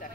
There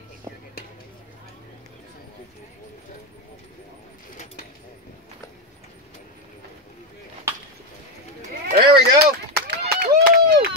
we go. Woo!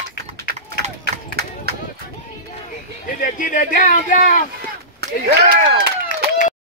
Get that, get that down, down. Yeah.